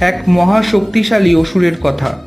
এক মহাশক্তিশালী অসুরের কথা।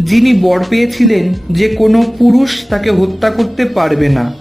যিনি বর পেয়েছিলেন যে কোনো পুরুষ তাকে হত্যা করতে পারবে না।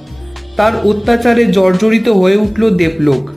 তার অত্যাচারে জর্জরিত হয়ে উঠল দেবলোক।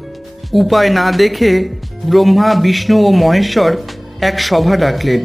উপায় না দেখে ব্রহ্মা, বিষ্ণু ও মহেশ্বর এক সভা ডাকলেন।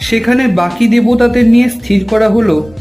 সেখানে বাকি দেবতাদের নিয়ে স্থির করা হলো।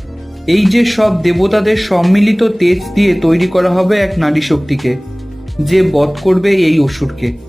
এই যে সব দেবতাদের সম্মিলিত তেজ দিয়ে তৈরি করা হবে এক নারী শক্তিকে যে বধ করবে এই অসুরকে।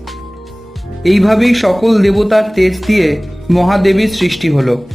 এইভাবেই সকল দেবতার তেজ দিয়ে মহাদেবীর সৃষ্টি হলো।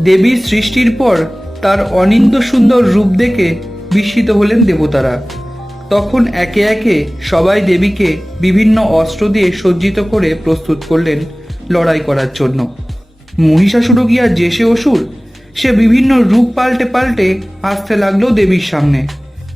দেবীর সৃষ্টির পর তার অনিন্দ সুন্দর রূপ দেখে বিস্মিত হলেন দেবতারা। তখন একে একে সবাই দেবীকে বিভিন্ন অস্ত্র দিয়ে সজ্জিত করে প্রস্তুত করলেন লড়াই করার জন্য। মহিষাসুর গিয়া যে সে অসুর, সে বিভিন্ন রূপ পাল্টে পাল্টে আসতে লাগল দেবীর সামনে।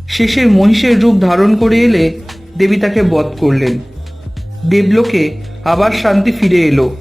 শেষে মহিষের রূপ ধারণ করে এলে দেবী তাকে বধ করলেন। দেবলোকে আবার শান্তি ফিরে এলো।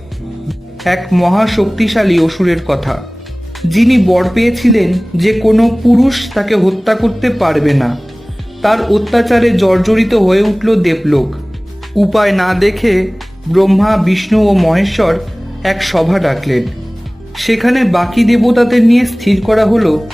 এক মহাশক্তিশালী অসুরের কথা। যিনি বর পেয়েছিলেন যে কোনো পুরুষ তাকে হত্যা করতে পারবে না। তার অত্যাচারে জর্জরিত হয়ে উঠল দেবলোক। উপায় না দেখে ব্রহ্মা, বিষ্ণু ও মহেশ্বর এক সভা ডাকলেন। সেখানে বাকি দেবতাদের নিয়ে স্থির করা হলো।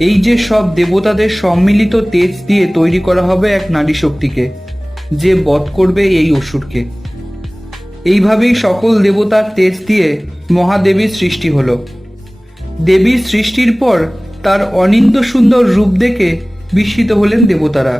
এই যে সব দেবতাদের সম্মিলিত তেজ দিয়ে তৈরি করা হবে এক নারী শক্তিকে যে বধ করবে এই অসুরকে। এইভাবেই সকল দেবতার তেজ দিয়ে মহাদেবীর সৃষ্টি হল। দেবীর সৃষ্টির পর তার অনিন্দ সুন্দর রূপ দেখে বিস্মিত হলেন দেবতারা।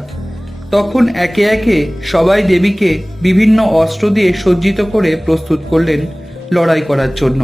তখন একে একে সবাই দেবীকে বিভিন্ন অস্ত্র দিয়ে সজ্জিত করে প্রস্তুত করলেন লড়াই করার জন্য।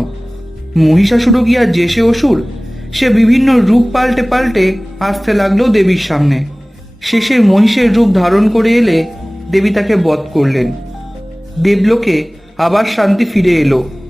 মহিষাসুরও গিয়া যে সে অসুর, সে বিভিন্ন রূপ পাল্টে পাল্টে আসতে লাগল দেবীর সামনে। শেষে মহিষের রূপ ধারণ করে এলে দেবী তাকে বধ করলেন। দেবলোকে আবার শান্তি ফিরে এলো।